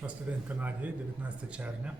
Шостий день в Канаді, 19 червня.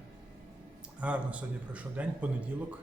Гарно сьогодні пройшов день, понеділок.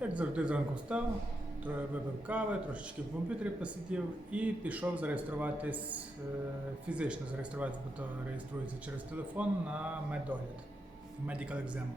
Як завжди зранку встав, випив кави, трошечки в комп'ютері посидів і пішов зареєструватись, е, фізично зареєструватися, бо то реєструється через телефон на медогляд. Medical Exam.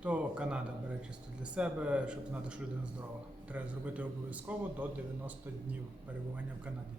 То Канада бере чисто для себе, щоб знати, що людина здорова. Треба зробити обов'язково до 90 днів перебування в Канаді.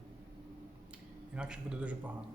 Інакше буде дуже погано.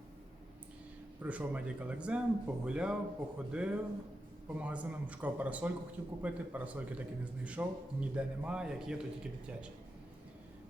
Пройшов Medical Exam, погуляв, походив по магазинам, шукав парасольку, хотів купити, парасольки так і не знайшов, ніде нема, як є, то тільки дитячі.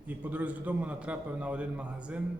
І по дорозі додому натрапив на один магазин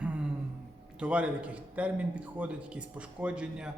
товарів, яких термін підходить, якісь пошкодження.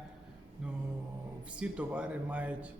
Ну, всі товари мають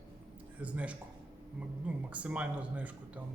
знижку, ну, максимальну знижку. Там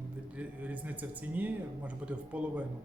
різниця в ціні може бути в половину,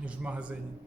ніж в магазині.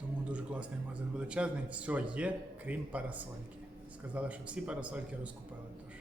Тому дуже класний магазин величезний. Все є, крім парасольки. Сказали, що всі парасольки розкупили. Тож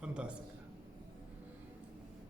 фантастика.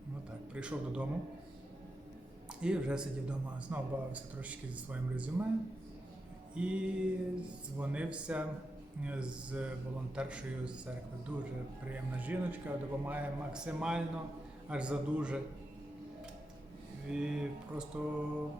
Ну так, прийшов додому і вже сидів вдома. Знову бавився трошечки зі своїм резюме і дзвонився з волонтершею з церкви. Дуже приємна жіночка, допомагає максимально, аж за дуже. І просто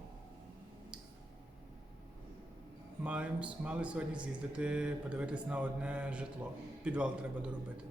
мали сьогодні з'їздити, подивитись на одне житло. Підвал треба доробити.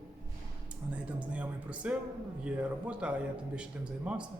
У неї там знайомий просив, є робота, а я тим більше тим займався.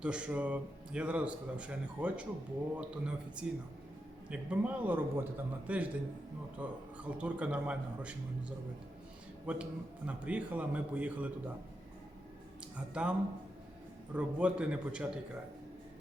То що я зразу сказав, що я не хочу, бо то неофіційно. Якби мало роботи там на тиждень, ну то халтурка нормально гроші можна заробити. От вона приїхала, ми поїхали туди. А там роботи не початий край.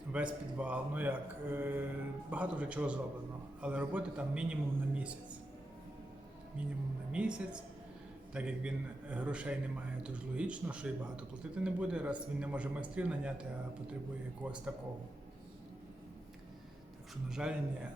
Весь підвал, ну як, е, багато вже чого зроблено, але роботи там мінімум на місяць. Мінімум на місяць. Так як він грошей не має, то ж логічно, що і багато платити не буде, раз він не може майстрів наняти, а потребує якогось такого. Так що, на жаль, ні.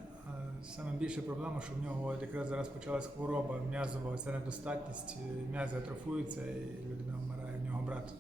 Саме більша проблема, що в нього якраз зараз почалась хвороба м'язова, ця недостатність, е, м'язи атрофуються і людина вмирає. В нього брат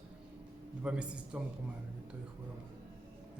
два місяці тому помер від тої хвороби.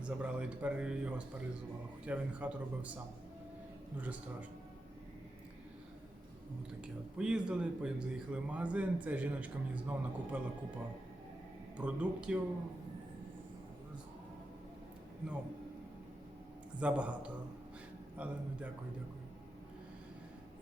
Забрали і тепер його спаралізувало. Хоча він хату робив сам. Дуже страшно. Ось таке от поїздили, потім заїхали в магазин. Ця жіночка мені знову накупила купу продуктів. Ну, забагато. Але ну дякую, дякую.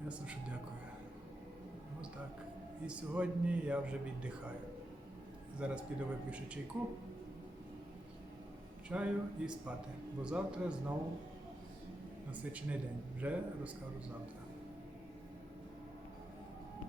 Ясно, що дякую. Ось так. І сьогодні я вже віддихаю. Зараз піду вип'ю ще чайку, чаю і спати. Бо завтра знову насичений день. Вже розкажу завтра.